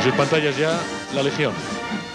En sus pantallas ya la Legión,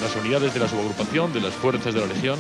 las unidades de la subagrupación de las fuerzas de la Legión,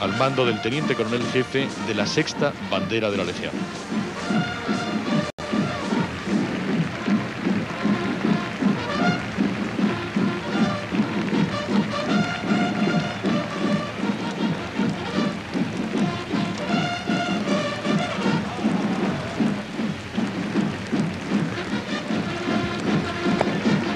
al mando del teniente coronel jefe de la sexta bandera de la Legión.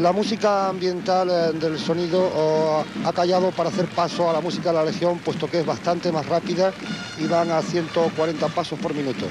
La música ambiental eh, del sonido ha callado para hacer paso a la música de la Legión, puesto que es bastante más rápida y van a 140 pasos por minuto.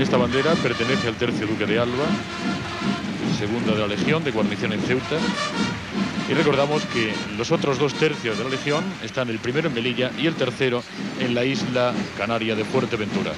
Esta bandera pertenece al tercio Duque de Alba, segunda de la Legión de guarnición en Ceuta. Y recordamos que los otros dos tercios de la Legión están el primero en Melilla y el tercero en la isla canaria de Fuerteventura.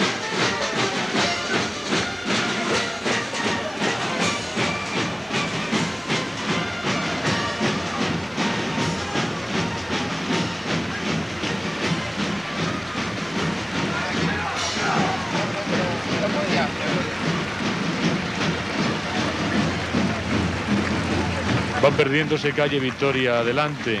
Van perdiéndose calle Victoria adelante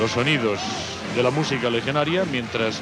los sonidos de la música legionaria mientras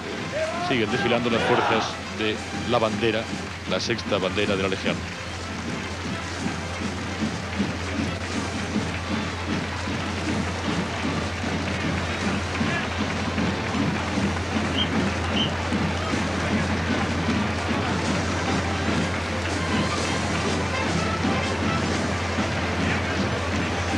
siguen desfilando las fuerzas de la bandera, la sexta bandera de la Legión.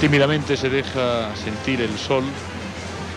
Tímidamente se deja sentir el sol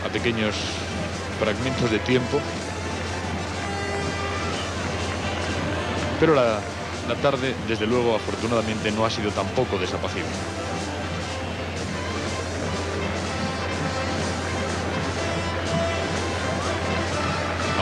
a pequeños fragmentos de tiempo. Pero la, la tarde, desde luego, afortunadamente no ha sido tampoco desapacible.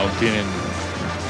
Aún tienen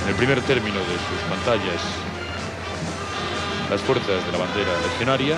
en el primer término de sus pantallas las fuerzas de la bandera legionaria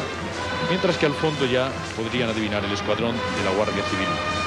mientras que al fondo ya podrían adivinar el escuadrón de la Guardia Civil.